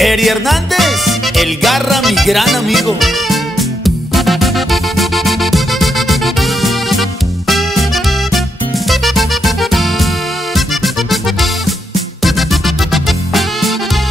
Eri Hernández, el garra, mi gran amigo.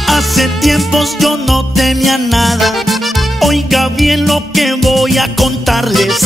Hace tiempos yo no tenía nada. Oiga bien lo que voy a contarles.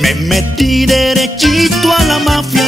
Me metí derechito a la mafia.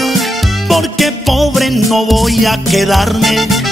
Porque pobre no voy a quedarme.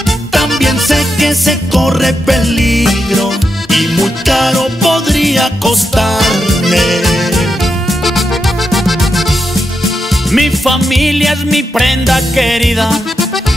Sé que se corre peligro. Y muy caro podría costarme. Mi familia es mi prenda querida,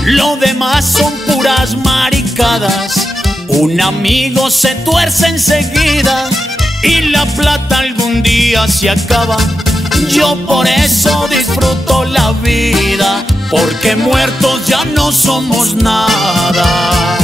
lo demás son puras maricadas. Un amigo se tuerce enseguida y la plata algún día se acaba. Yo por eso disfruto la vida, porque muertos ya no somos nada.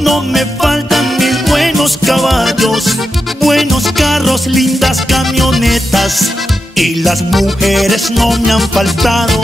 No me faltan mis buenos caballos, buenos carros, lindas camionetas y las mujeres no me han faltado.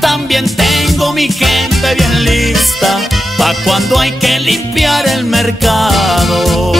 También tengo mi gente bien lista, pa' cuando hay que limpiar el mercado.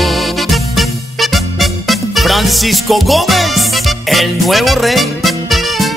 Francisco Gómez, el nuevo rey.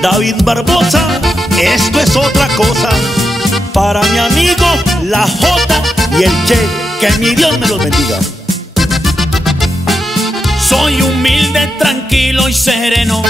David Barbosa, esto es otra cosa. Para mi amigo La J y el Che, que mi Dios me los bendiga. Soy humilde, tranquilo y sereno,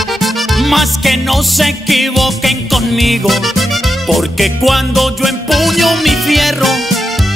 más que no se equivoquen conmigo, porque cuando yo empuño mi fierro,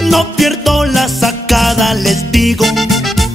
No pierdo la sacada, les digo,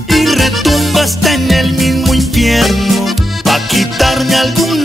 y retumba hasta en el mismo infierno, pa' quitarme algún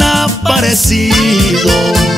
parecido.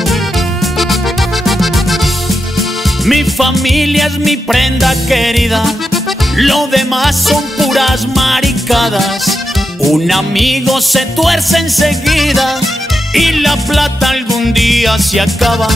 Familia es mi prenda querida, lo demás son puras maricadas. Un amigo se tuerce enseguida y la plata algún día se acaba.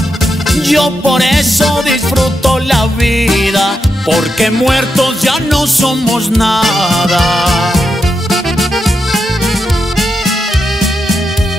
Yo por eso disfruto la vida, porque muertos ya no somos nada.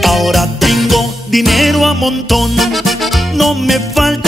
Ahora tengo dinero a montón, no me faltan mis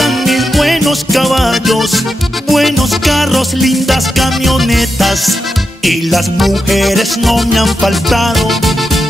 buenos caballos, buenos carros, lindas camionetas y las mujeres no me han faltado.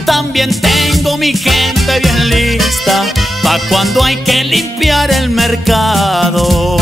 También tengo mi gente bien lista, pa' cuando hay que limpiar el mercado.